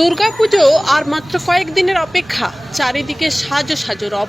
দুর্গাপুজো আর মাত্র কয়েকদিনের অপেক্ষা, চারিদিকে সাজো সাজো রব।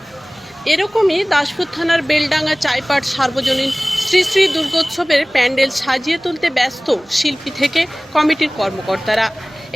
এরকমই দাসপুর থানার বেলডাঙ্গা চাইপাট সার্বজনীন শ্রী শ্রী দুর্গোৎসবের প্যান্ডেল সাজিয়ে তুলতে ব্যস্ত শিল্পী থেকে কমিটির কর্মকর্তারা।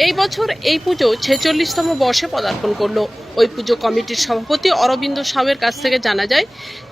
এই বছর এই পুজো ছেচল্লিশতম বর্ষে পদার্পণ করল। ওই পুজো কমিটির সভাপতি অরবিন্দ সাউয়ের কাছ থেকে জানা যায়,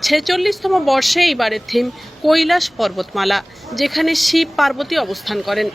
ছেচল্লিশতম বর্ষে এইবারের থিম কৈলাস পর্বতমালা, যেখানে শিব পার্বতী অবস্থান করেন।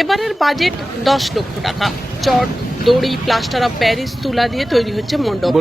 এবারের বাজেট দশ লক্ষ টাকা। চট দড়ি প্লাস্টার অফ প্যারিস তুলা দিয়ে তৈরি হচ্ছে মণ্ডপ।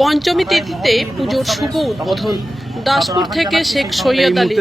পঞ্চমী তিথিতে পুজোর শুভ উদ্বোধন। দাসপুর থেকে Sheikh Syed Ali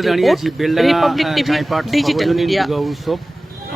Republic TV digital media উৎসব।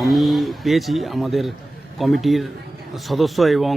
আমি পেয়েছি আমাদের কমিটির সদস্য এবং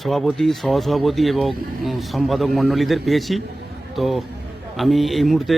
সভাপতি সহসভাপতি এবং সম্পাদক মণ্ডলীদের পেয়েছি। তো আমি এই মুহূর্তে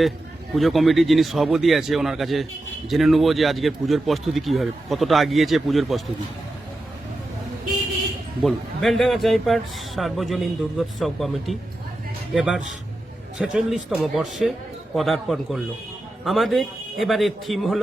পুজো কমিটির যিনি সভাপতি আছে ওনার কাছে জেনে নেব যে আজকে পুজোর প্রস্তুতি কীভাবে কতটা আগিয়েছে পুজোর প্রস্তুতি। বলুন। বেলডাঙ্গা চাইপাট সার্বজনীন দুর্গোৎসব কমিটি এবার ছেচল্লিশতম বর্ষে পদার্পণ করল। আমাদের এবারের থিম হল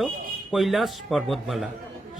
কৈলাস পর্বতমালা,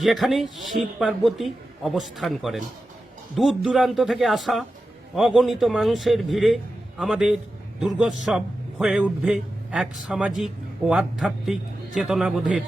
যেখানে শিব পার্বতী অবস্থান করেন। দূর দূরান্ত থেকে আসা অগণিত মানুষের ভিড়ে আমাদের দুর্গোৎসব হয়ে উঠবে এক সামাজিক ও আধ্যাত্মিক চেতনাবোধের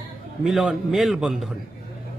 মিলন মেলবন্ধন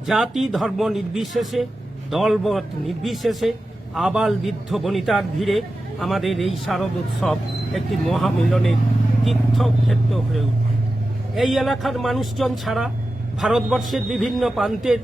জাতি ধর্ম নির্বিশেষে দলবত নির্বিশেষে আবাল বৃদ্ধ বনিতার ভিড়ে আমাদের এই শারদ উৎসব একটি মহামিলনের তীর্থক্ষেত্র হয়ে উঠবে এই এলাকার মানুষজন ছাড়া ভারতবর্ষের বিভিন্ন প্রান্তের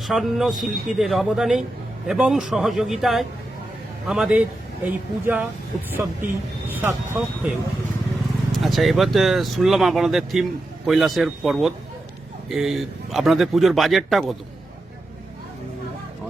স্বর্ণ শিল্পীদের অবদানে এবং সহযোগিতায় আমাদের এই পূজা উৎসবটি সার্থক হয়ে উঠবে আচ্ছা এবার তো শুনলাম আপনাদের থিম কৈলাসের পর্বত। এই আপনাদের পুজোর বাজেটটা কত?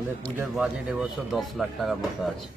আমাদের পুজোর বাজেট এবছর দশ লাখ টাকার মতো আছে।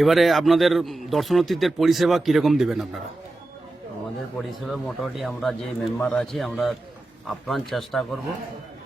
এবারে আপনাদের দর্শনার্থীদের পরিষেবা কীরকম দেবেন আপনারা? আমাদের পরিষেবা মোটামুটি আমরা যে মেম্বার আছি আমরা আপ্রাণ চেষ্টা করব।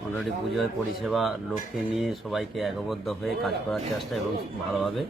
মোটামুটি পুজোয় পরিষেবা লোককে নিয়ে সবাইকে একবদ্ধ হয়ে কাজ করার চেষ্টা এবং ভালোভাবে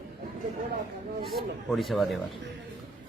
পরিষেবা দেওয়ার।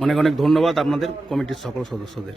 অনেক অনেক ধন্যবাদ আপনাদের কমিটির সকল সদস্যদের।